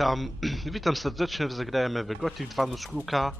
witam, witam serdecznie w Zagrajemy w Gothic 2 Nuskluka,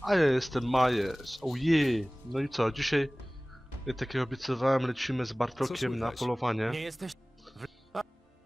a ja jestem Majes, oh yeah! No i co, dzisiaj, tak jak obiecywałem, lecimy z Bartokiem na polowanie, Nie jesteś...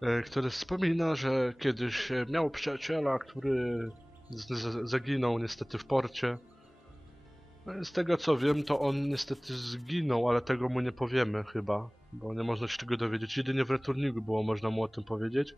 e, który wspomina, że kiedyś e, miał przyjaciela, który zaginął niestety w porcie. No i Z tego co wiem, to on niestety zginął, ale tego mu nie powiemy chyba, bo nie można się tego dowiedzieć. Jedynie w returningu było można mu o tym powiedzieć.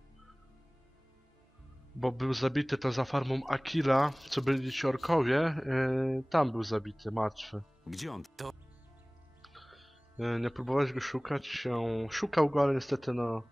Bo był zabity to za farmą Akila, co byli ci orkowie, yy, tam był zabity, martwy. Gdzie on? To Yy, nie próbowałeś go szukać, się... szukał go, ale niestety no...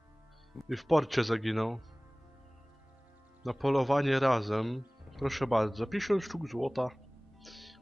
i w porcie zaginął. Na polowanie razem. Proszę bardzo, 50 sztuk złota.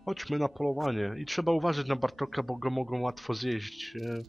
Chodźmy na polowanie. I trzeba uważać na Bartoka, bo go mogą łatwo zjeść yy,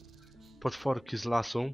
potworki z lasu.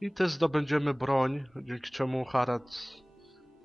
I też zdobędziemy broń, dzięki czemu Harad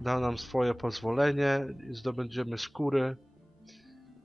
da nam swoje pozwolenie zdobędziemy skóry,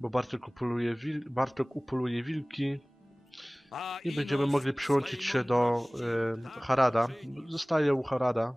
bo Bartek upoluje, wil Bartok upoluje wilki i będziemy mogli przyłączyć się do e, Harada. Zostaję u Harada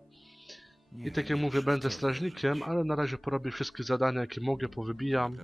i tak jak mówię, będę strażnikiem, ale na razie porobię wszystkie zadania, jakie mogę, powybijam,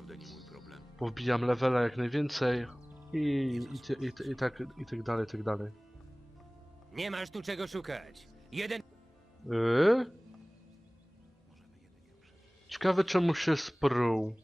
powbijam levela jak najwięcej i, i, i, i, tak, i tak dalej, i tak dalej. Nie masz tu czego szukać. Jeden... Yy? Ciekawe czemu się spruł.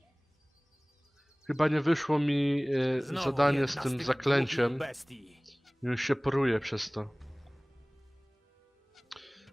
Chyba nie wyszło mi e, Znowu zadanie z tym tych zaklęciem. głupich bestii. I on się pruje przez to.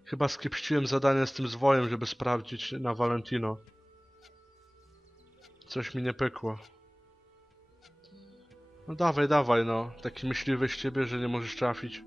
Chyba skipściłem zadanie z tym zwojem, żeby sprawdzić na Valentino. Coś mi nie pykło. No dawaj, dawaj no. Taki myśliwy z ciebie, że nie możesz trafić.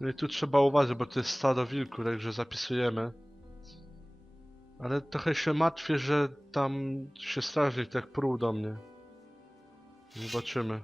No i tu trzeba uważać, bo to jest stado wilku, także zapisujemy. Ale trochę się martwię, że tam się strażnik tak pruł do mnie. Zobaczymy.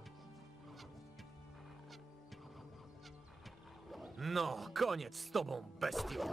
No, koniec z tobą, bestio.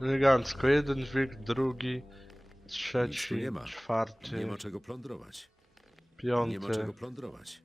Elegancko. Jeden dźwięk, drugi, Nic tu trzeci, nie ma. czwarty, Nie ma czego plądrować. piąty. Nie ma czego plądrować.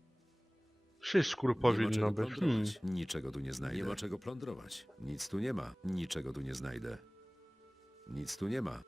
Sześć skór Nie ma powinno czego być. Hmm. plądrować. Niczego tu nie znajdę. Nie ma czego plądrować. Nic tu nie ma. Niczego tu nie znajdę. Nic tu nie ma.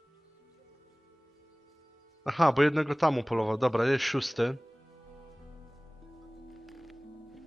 Aha, bo jednego tam upolował. Dobra, jest szósty.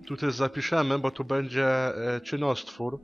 Tutaj zapiszemy, bo tu będzie e, czynostwór.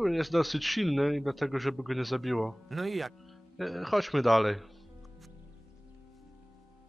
Który jest dosyć silny i dlatego, żeby go nie zabiło. No i jak? E, chodźmy dalej.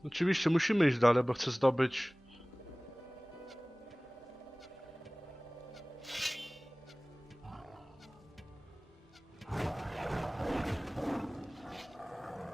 Oczywiście musimy iść dalej, bo chcę zdobyć...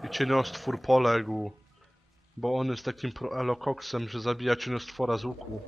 I cieniostwór poległ. Bo on jest takim proelokoksem, że zabija cieniostwora z łuku.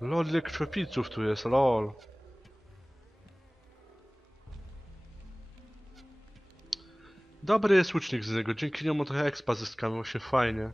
Lol, ile tu jest, lol. Dobry jest łucznik z niego, dzięki niemu trochę expa zyskamy, właśnie fajnie.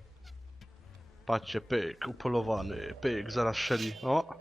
Patrzcie, pyk, upolowany, pyk, zaraz szeli. O!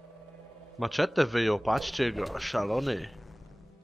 Maczetę wyjął, patrzcie go, szalony.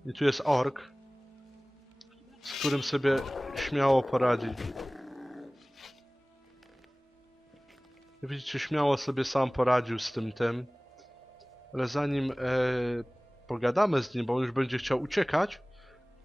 I tu jest ork, z którym sobie śmiało poradzi. Widzicie, śmiało sobie sam poradził z tym tym. Ale zanim e, pogadamy z nim, bo on już będzie chciał uciekać,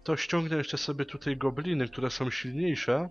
to ściągnę jeszcze sobie tutaj gobliny, które są silniejsze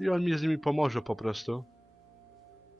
i on mi z nimi pomoże po prostu.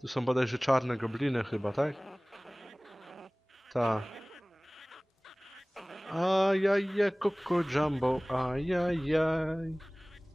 Tu są bodajże czarne gobliny chyba, tak? Tak. Ajajaj, koko jumbo, ajajaj.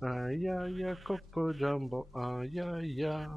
Ajajaj, koko jumbo, ajajaj.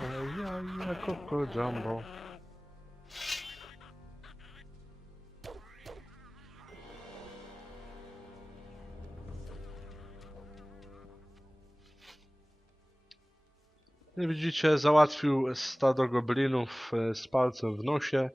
Ajajaj, koko jumbo. Jak widzicie, załatwił stado goblinów e, z palcem w nosie.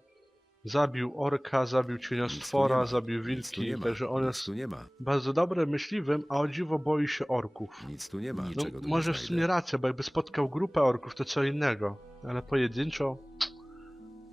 Zabił orka, zabił cieniostwora, zabił wilki, nie ma. także on Nic jest tu nie ma. bardzo dobrym myśliwym, a o dziwo boi się orków. Nic tu nie ma. No, Niczego tu może nie w znajdę. sumie racja, bo jakby spotkał grupę orków, to co innego. Ale pojedynczo...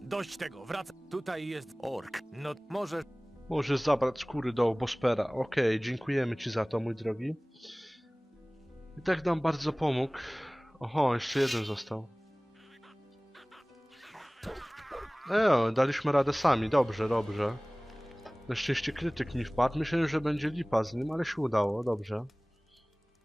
Dość tego, wracaj. Tutaj jest ork. No, może Możesz zabrać skóry do Bospera. Okej, dziękujemy ci za to, mój drogi. I tak nam bardzo pomógł. Oho, jeszcze jeden został. Eo, daliśmy radę sami, dobrze, dobrze. Na szczęście krytyk mi wpadł. Myślałem, że będzie lipa z nim, ale się udało, dobrze.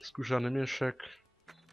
Skórzany mieszek.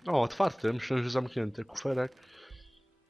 O, otwarty, myślałem, że zamknięty. Kuferek.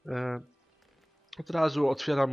E, od razu otwieram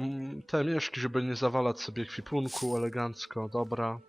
te mieszki, żeby nie zawalać sobie kwipunku elegancko, dobra.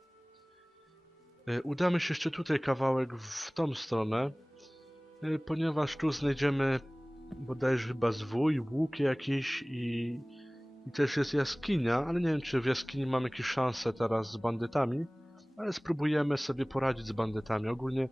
Y, Udamy się jeszcze tutaj kawałek w tą stronę, ponieważ tu znajdziemy bodajże chyba zwój, łuk jakiś i, i też jest jaskinia, ale nie wiem czy w jaskini mam jakieś szanse teraz z bandytami, ale spróbujemy sobie poradzić z bandytami. Ogólnie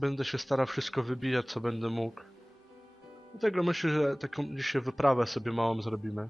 będę się starał wszystko wybijać co będę mógł. Dlatego myślę, że taką dzisiaj wyprawę sobie małą zrobimy.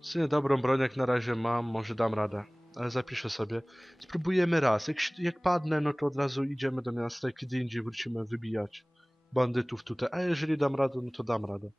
W sumie dobrą broń jak na razie mam, może dam radę. Ale zapiszę sobie. Spróbujemy raz. Jak, jak padnę, no to od razu idziemy do miasta kiedy indziej wrócimy wybijać bandytów tutaj. A jeżeli dam radę, no to dam radę.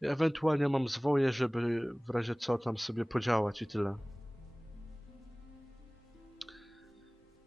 Ewentualnie mam zwoje, żeby w razie co tam sobie podziałać i tyle.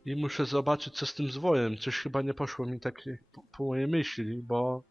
I muszę zobaczyć co z tym zwojem. Coś chyba nie poszło mi tak po, po mojej myśli, bo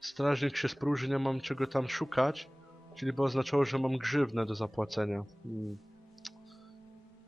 strażnik się spróży, nie mam czego tam szukać. Czyli by oznaczało, że mam grzywnę do zapłacenia. Hmm.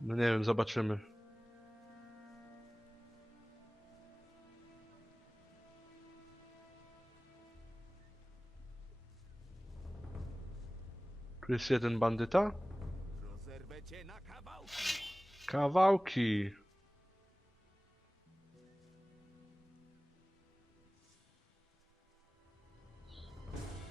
No nie wiem, zobaczymy. Tu jest jeden bandyta? kawałki.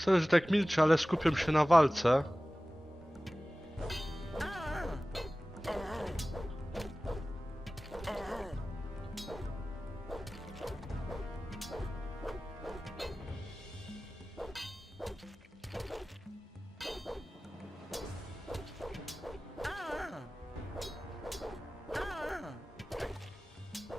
Sorry, że tak milczę, ale skupiam się na walce.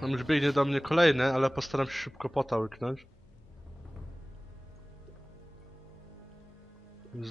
Tam już biegnie do mnie kolejne, ale postaram się szybko pota łyknąć.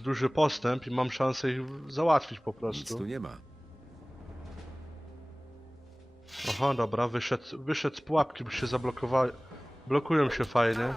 Duży postęp i mam szansę ich załatwić po Nic prostu. tu nie ma. Aha, dobra, wyszedł, wyszedł z pułapki, bo się zablokowali. Blokują się fajnie.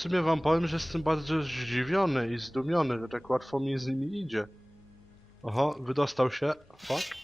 Sumie wam powiem, że jestem bardzo zdziwiony i zdumiony, że tak łatwo mi z nimi idzie. Oho, wydostał się. Fuck.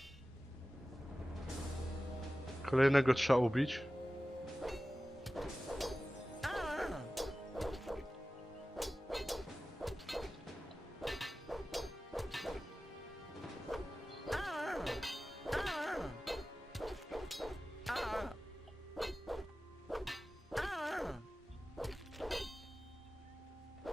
Kolejnego trzeba ubić.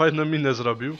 Fajną minę zrobił.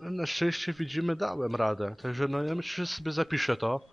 Na szczęście widzimy, dałem radę. Także no ja myślę, że sobie zapiszę to.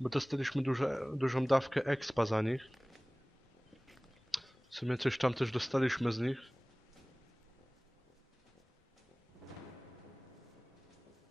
Bo dostaliśmy duże, dużą dawkę expa za nich. W sumie coś tam też dostaliśmy z nich.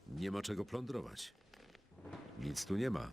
Nie ma czego plądrować. Nic tu nie ma.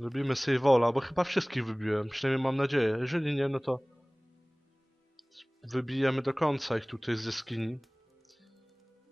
Robimy saveola, bo chyba wszystkich wybiłem, przynajmniej mam nadzieję. Jeżeli nie, no to wybijemy do końca ich tutaj z jaskini.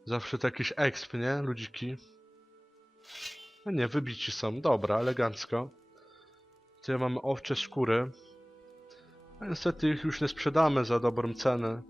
Zawsze to jakiś exp, nie? Ludziki. No nie, wybici są. Dobra, elegancko. Tutaj mamy owcze skóry. A niestety ich już nie sprzedamy za dobrą cenę.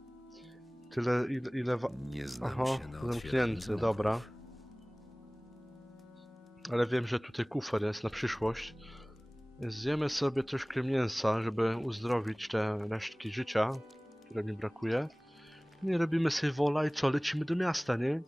Tyle, ile... ile wa- Nie znam Aha, zamknięty, dobra. Ale wiem, że tutaj kufer jest na przyszłość. Zjemy sobie troszkę mięsa, żeby uzdrowić te resztki życia, które mi brakuje. Nie robimy sobie wola i co, lecimy do miasta, nie?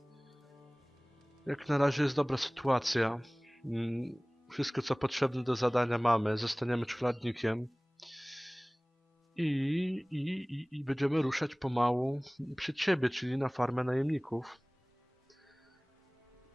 Jak na razie jest dobra sytuacja. Mm, Wszystko co potrzebne do zadania mamy. Zostaniemy czekoladnikiem. I, i, i, I będziemy ruszać pomału przed siebie, czyli na farmę najemników.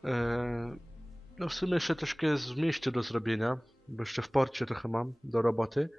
Eee, no w sumie jeszcze troszkę jest w mieście do zrobienia, bo jeszcze w porcie trochę mam do roboty,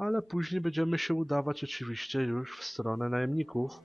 ale później będziemy się udawać oczywiście już w stronę najemników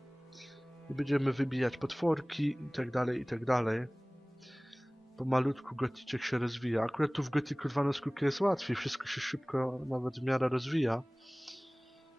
i będziemy wybijać potworki i tak dalej, i tak. Pomalutku goticzek się rozwija. Akurat tu w gotiku 2 na skórkę jest łatwiej, wszystko się szybko, nawet w miarę rozwija.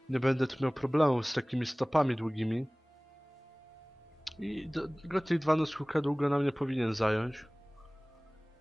Nie będę tu miał problemów z takimi stopami długimi. I do- Gothic 2 na skórkę długo nam nie powinien zająć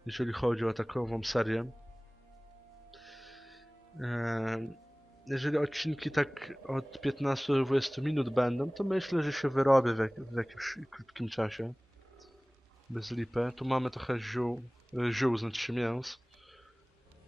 jeżeli chodzi o takową serię. Eee, Jeżeli odcinki tak od 15 do 20 minut będą, to myślę, że się wyrobię w, jak, w jakimś krótkim czasie. Bez lipy. Tu mamy trochę ziół, ziół znaczy się mięs.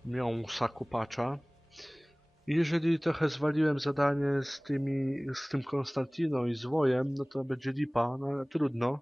Miąsa kupacza. Jeżeli trochę zwaliłem zadanie z tymi, z tym Konstantiną i z Wojem, no to będzie lipa, no ale trudno.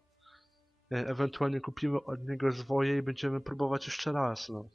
E, Ewentualnie kupimy od niego zwoje i będziemy próbować jeszcze raz, no.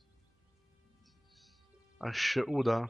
Aż się uda.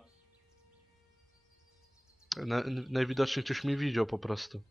Na, najwidoczniej ktoś mnie widział po prostu.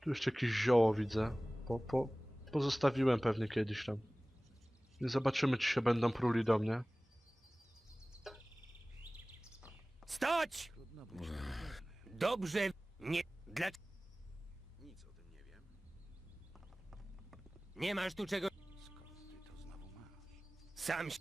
Tu jeszcze jakieś zioło widzę. Po, po, pozostawiłem pewnie kiedyś tam. Zobaczymy, czy się będą pruli do mnie. Stać! Dobrze, nie... Dla... Nie masz tu czego... Sam się...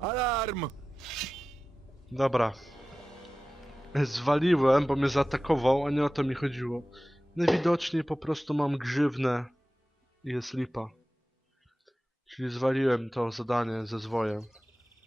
Alarm! Dobra. Zwaliłem, bo mnie zaatakował, a nie o to mi chodziło. Najwidoczniej po prostu mam grzywnę i jest lipa. Czyli zwaliłem to zadanie ze zwojem.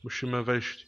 Musimy wejść.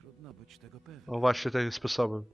Trudno być tego pewien. O właśnie takim sposobem.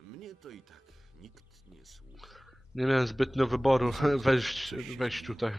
Mnie to i tak nikt nie słucha. Nie miałem zbytnio wyboru wejść, wejść tutaj.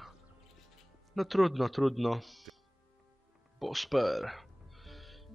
No trudno, trudno. Bosper.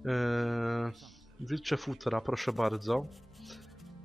Eee, wilcze futra, proszę bardzo.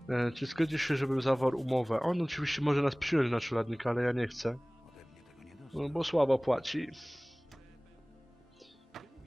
Eee, czy zgodzi się, żebym zawarł umowę? On oczywiście może nas przyjąć na czeladnika, ale ja nie chcę. No bo słabo płaci.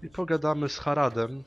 I pogadamy z Haradem.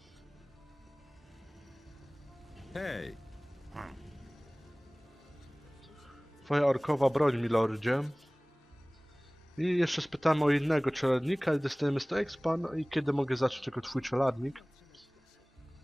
Hej, Twoja orkowa broń, milordzie. I jeszcze spytamy o innego czeladnika i dostajemy 100 expa, no i kiedy mogę zacząć jako twój czeladnik?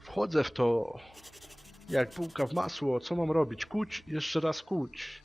Wchodzę w to jak bułka w masło, co mam robić? Kuć, jeszcze raz kuć.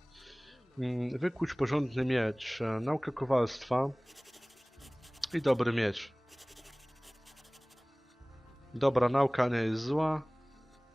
Mm, Wykuć porządny miecz, nauka kowalstwa i dobry miecz. Dobra, nauka nie jest zła.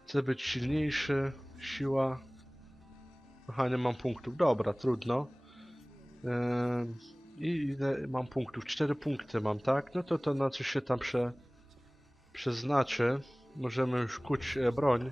Chcę być silniejszy, siła, Aha, nie mam punktów. Dobra, trudno. Ehm, I ile mam punktów? 4 punkty mam, tak? No to to na co się tam prze, przeznaczy. Możemy już kuć e, broń.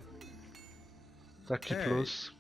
Taki Hej. plus.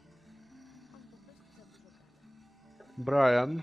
Brian.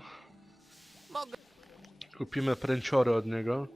Kupimy pręciory od niego.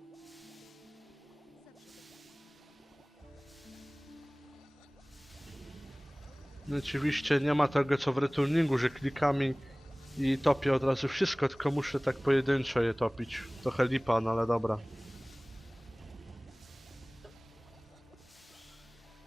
No oczywiście nie ma tego co w returningu, że klikami i topię od razu wszystko, tylko muszę tak pojedynczo je topić. Trochę lipa, no ale dobra.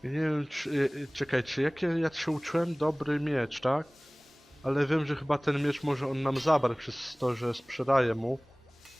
Nie wiem, czy, y, y, czekajcie, jakie ja się uczyłem? Dobry miecz, tak? Ale wiem, że chyba ten miecz może on nam zabrać przez to, że sprzedaję mu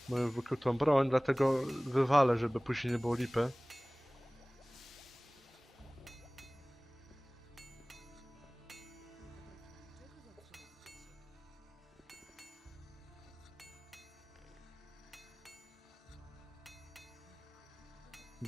moją wykrytą broń, dlatego wywalę, żeby później nie było lipy.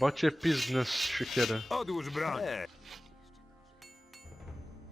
Bo cię pizgnę z siekiery. Odłóż broń.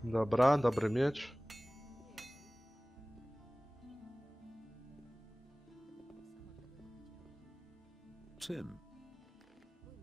Dobra, dobry miecz. Czym?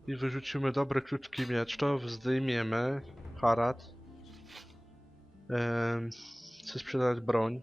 I wyrzucimy dobry, krótki miecz. To zdejmiemy. Harat. Ehm, chcę sprzedać broń.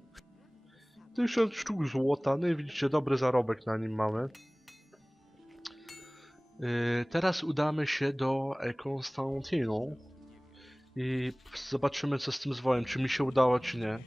1000 sztuk złota. No i widzicie, dobry zarobek na nim mamy. Yy, teraz udamy się do Konstantinu. I zobaczymy co z tym zwojem, czy mi się udało, czy nie.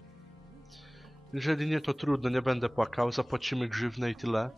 Jeżeli nie, to trudno, nie będę płakał. Zapłacimy grzywnę i tyle.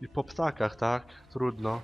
I po ptakach, tak? Trudno.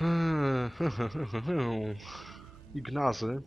Ignazy.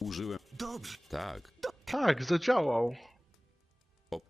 Użyłem. Dobrze. Tak. Tak, zadziałał. O.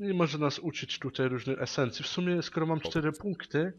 I może nas uczyć tutaj różnych esencji. W sumie, skoro mam 4 punkty,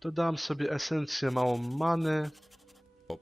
to dam sobie esencję małą many. O.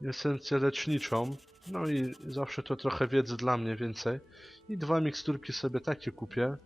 i Esencję leczniczą. No i zawsze to trochę wiedzy dla mnie więcej. I dwa miksturki sobie takie kupię.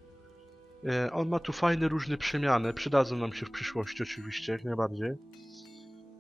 E, on ma tu fajne różne przemiany. Przydadzą nam się w przyszłości oczywiście, jak najbardziej.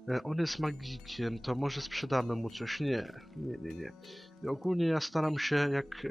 E, on jest magikiem, to może sprzedamy mu coś? Nie, nie, nie, nie. I ogólnie ja staram się, jak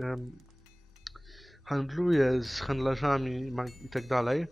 handluję z handlarzami i tak dalej,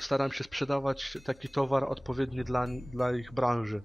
staram się sprzedawać taki towar odpowiedni dla, dla ich branży.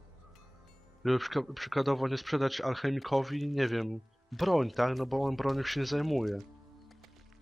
Żeby przykładowo nie sprzedać alchemikowi, nie wiem, broń, tak? No bo on bronią się nie zajmuje.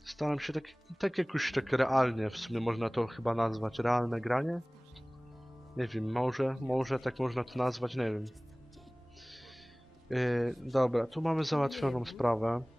Staram się tak, tak jakoś tak realnie, w sumie można to chyba nazwać realne granie. Nie wiem, może, może tak można to nazwać, nie wiem. Yy, dobra, tu mamy załatwioną sprawę.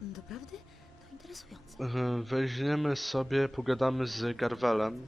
Doprawdy? To interesujące. Yy, weźmiemy sobie, pogadamy z Garwelem.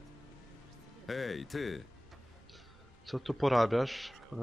Hej, ty! Co tu porabiasz? Yy,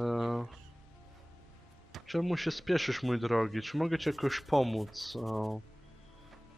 czemu się spieszysz, mój drogi? Czy mogę ci jakoś pomóc? O,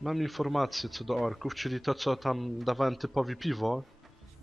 mam informacje co do orków, czyli to, co tam dawałem typowi piwo.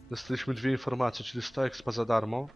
Dostaliśmy dwie informacje, czyli 100 expa za darmo.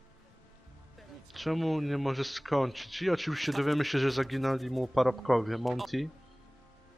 Czemu nie może skończyć? I oczywiście dowiemy się, że zaginęli mu parobkowie. Monty.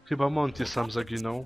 Chyba Monty sam zaginął.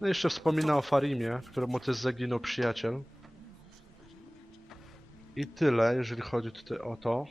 No jeszcze wspomina o Farimie, któremu też zaginął przyjaciel. I tyle, jeżeli chodzi tutaj o to.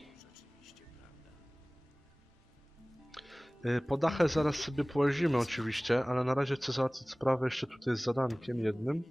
Y, Po dachę zaraz sobie połazimy oczywiście, ale na razie chcę załatwić sprawę jeszcze tutaj z zadankiem jednym.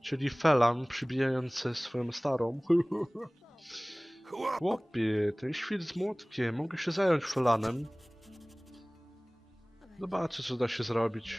Czyli Felan przybijający swoją starą. Chłopie, ten świt z młotkiem. Mogę się zająć Felanem. Zobaczę co da się zrobić.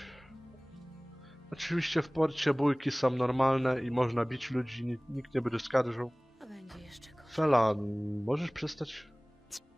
Oczywiście w porcie bójki są normalne i można bić ludzi, ni- nikt nie będzie skarżył. A będzie jeszcze gorzej. Felan, możesz przestać.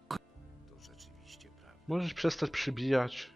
To rzeczywiście prawda. Możesz przestać przybijać.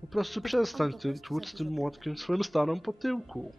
Po prostu przestań ty, tłuc tym młotkiem swoją starą po tyłku.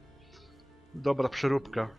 Dobra przeróbka.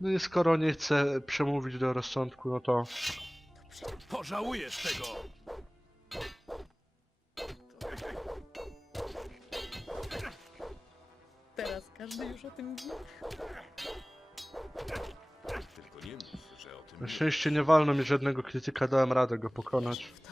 No i skoro nie chce przemówić do rozsądku, no to Pożałujesz tego. Każdy już o tym wie. Tylko nie mów, że o tym na nie szczęście nie walno mi żadnego krytyka, dałem radę go pokonać. W to.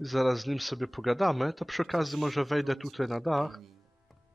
I zaraz z nim sobie pogadamy, to przy okazji może wejdę tutaj na dach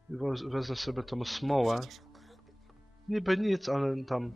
i woz- wezmę sobie tą smołę. Przecież. Niby nic, ale tam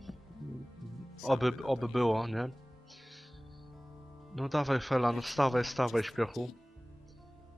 oby, oby było, nie? No dawaj Felan, wstawaj, wstawaj śpiochu.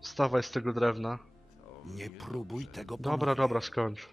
Wstawaj z tego drewna. Nie próbuj tego Dobra, dobra, skończ.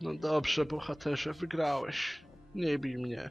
No dobrze, bohaterze, wygrałeś. Nie bij mnie.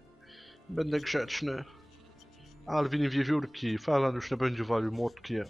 Będę grzeczny. Alwin wiewiórki, Falan już nie będzie walił młotkiem.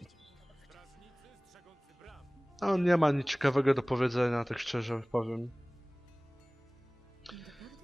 A on nie ma nic ciekawego do powiedzenia, tak szczerze powiem.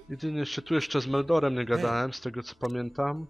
Jedynie jeszcze tu jeszcze z Meldorem nie gadałem, z tego co pamiętam.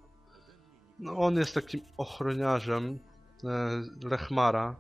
No on jest takim ochroniarzem e, Lechmara.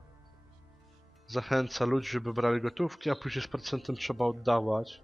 Zachęca ludzi, żeby brali gotówki, a później z procentem trzeba oddawać.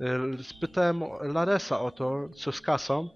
E, Spytałem Laresa o to, co z kasą.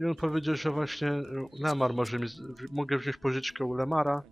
I on powiedział, że właśnie Lemar może mi, mogę wziąć pożyczkę u Lemara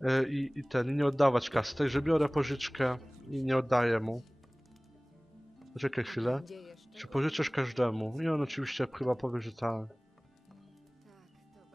e, i, i ten, i nie oddawać kasy. Także biorę pożyczkę i nie oddaję mu. Czekaj chwilę. Czy pożyczasz każdemu? I on oczywiście chyba powie, że tak.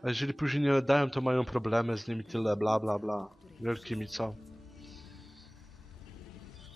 A jeżeli później nie oddają, to mają problemy z nimi tyle, bla bla bla. Wielkimi co?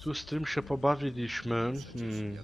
Tu z tym się pobawiliśmy. Hmm.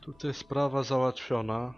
Tutaj sprawa załatwiona.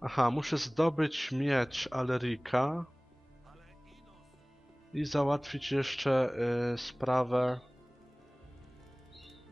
Aha, muszę zdobyć miecz Alerika. I załatwić jeszcze y, sprawę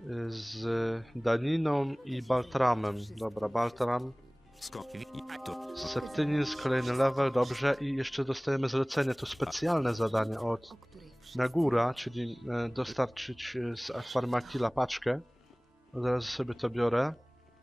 y, z Daniną i Baltramem. Dobra, Baltram. Septynins, kolejny level, dobrze. I jeszcze dostajemy zlecenie, to specjalne zadanie od Nagura, czyli e, dostarczyć e, z Farmakila paczkę. Od razu sobie to biorę.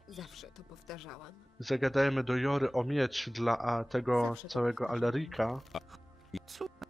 Zawsze to powtarzałam. Zagadajmy do Jory o miecz dla a, tego całego Alerika.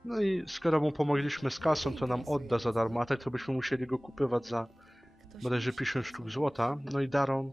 No i skoro mu pomogliśmy z kasą, to nam odda za darmo, a tak to byśmy musieli go kupywać za bodajże 50 sztuk złota. No i darą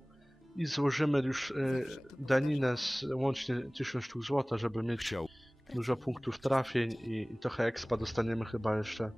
i złożymy już y, daninę z łącznie 1000 sztuk złota, żeby mieć chciał. dużo punktów trafień i, i trochę expa dostaniemy chyba jeszcze.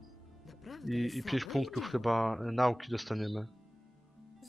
I, i 5 sama punktów chyba y, nauki dostaniemy.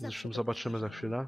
Zresztą zobaczymy za chwilę.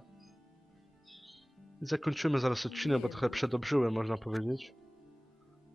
I zakończymy zaraz odcinek, bo trochę przedobrzyłem można powiedzieć.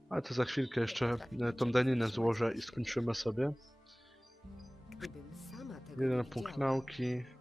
Ale to za chwilkę jeszcze y, tą daninę złożę i skończymy sobie. Jeden punkt nauki.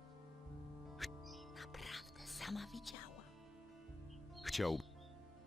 Chciał.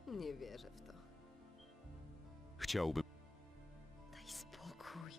Nie wierzę w to. Chciałby. Daj spokój.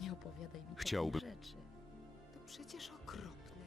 Nie opowiadaj mi Chciałby- takich rzeczy. To przecież okropne.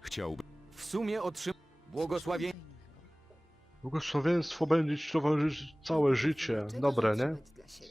Chciałby. w sumie otrzym... Błogosławie... Co innego. Błogosławieństwo będzie ci towarzyszyć całe życie. Dobre, nie? zatrzymać dla siebie?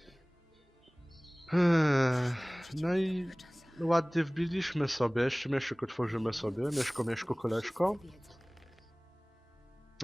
Eee, No i czasach. ładnie wbiliśmy sobie, jeszcze mieszek otworzymy sobie, mieszko, mieszko, koleżko. Wszyscy wiedzą.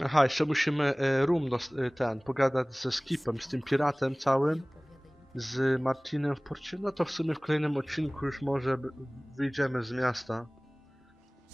Aha, jeszcze musimy e, room e, ten, pogadać ze Skipem, z tym piratem całym, z Martinem w porcie, no to w sumie w kolejnym odcinku już może wyjdziemy z miasta.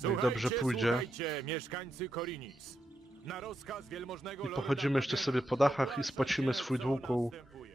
Jak dobrze pójdzie. Mieszkańcy Korinis. Na rozkaz wielmożnego I pochodzimy jeszcze sobie po dachach i spłacimy swój wiercą dług u, następuje.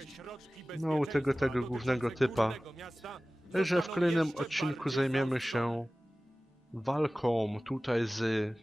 e, środki no, tego- tego głównego typa. górnego miasta że w kolejnym odcinku zajmiemy się walką tutaj z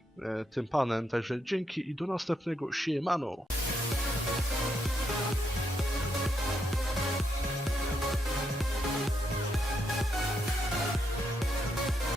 tym panem, także dzięki i do następnego, siemano!